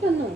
したの？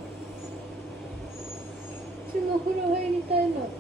すぐお風呂入りたいの。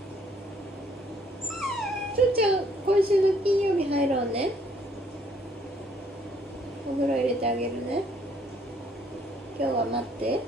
つーちゃん今週の金曜日入ろうね。お風呂入れてあげるね。今日は待って。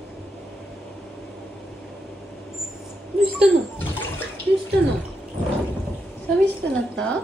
どうしたの？どうしたの？寂しくなった？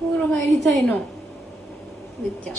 お風呂入りたいの。ぶっちゃ。ん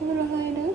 お風呂入る？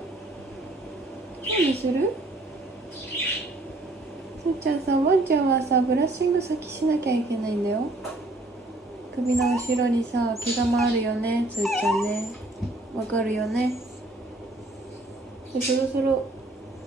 何する？すーちゃんさワンちゃんはさブラッシング先しなきゃいけないんだよ。首の後ろにさ毛玉あるよね？すーちゃんね。わかるよね？でそろそろ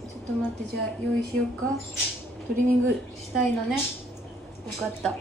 ちょっと待ってじゃあ用意しようか。トリミングしたいのね。分かった。じゃあ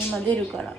今出るから。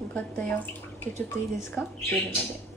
よかったよ。今日ちょっといいですか？出るまで。